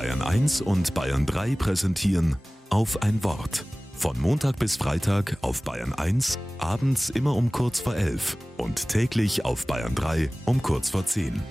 Bayern 1 und Bayern 3 präsentieren auf ein Wort. Von Montag bis Freitag auf Bayern 1, abends immer um kurz vor 11 und täglich auf Bayern 3 um kurz vor 10.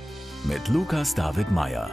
Mit Lukas David Meyer.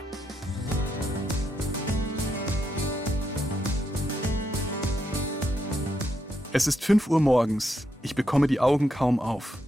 Es ist 5 Uhr morgens. Ich bekomme die Augen kaum auf.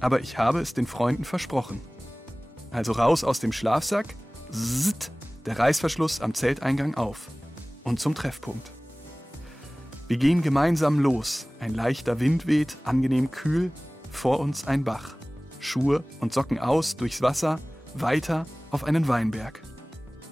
Aber ich habe es den Freunden versprochen. Also raus aus dem Schlafsack, zzzt, der Reißverschluss am Zelteingang auf und zum Treffpunkt. Wir gehen gemeinsam los. Ein leichter Wind weht, angenehm kühl, vor uns ein Bach. Schuhe und Socken aus, durchs Wasser, weiter auf einen Weinberg.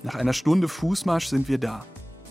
Nach einer Stunde Fußmarsch sind wir da.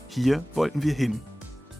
Hier wollten wir hin.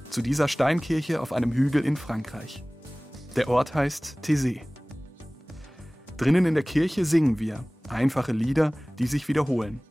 Zu dieser Steinkirche auf einem Hügel in Frankreich. Der Ort heißt Thésée. Drinnen in der Kirche singen wir, einfache Lieder, die sich wiederholen.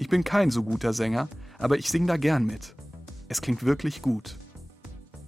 Ich bin kein so guter Sänger, aber ich singe da gern mit. Es klingt wirklich gut.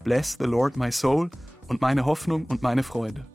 Bless the Lord my soul und meine Hoffnung und meine Freude.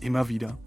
Immer wieder.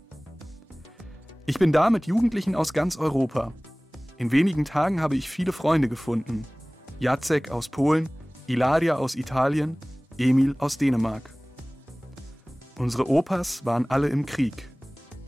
Ich bin da mit Jugendlichen aus ganz Europa. In wenigen Tagen habe ich viele Freunde gefunden. Jacek aus Polen, Ilaria aus Italien, Emil aus Dänemark. Unsere Opas waren alle im Krieg.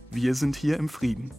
Wir sind hier im Frieden.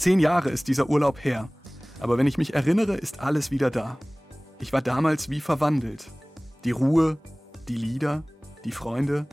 Zehn Jahre ist dieser Urlaub her, aber wenn ich mich erinnere, ist alles wieder da. Ich war damals wie verwandelt. Die Ruhe, die Lieder, die Freunde,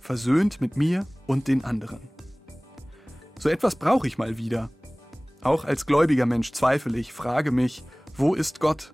versöhnt mit mir und den anderen. So etwas brauche ich mal wieder. Auch als gläubiger Mensch zweifle ich, frage mich, wo ist Gott?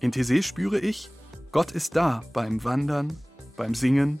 In Thésée spüre ich, Gott ist da beim Wandern, beim Singen,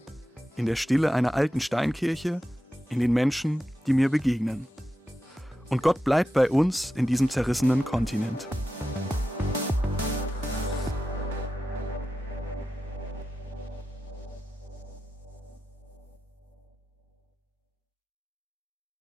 in der Stille einer alten Steinkirche, in den Menschen, die mir begegnen. Und Gott bleibt bei uns in diesem zerrissenen Kontinent.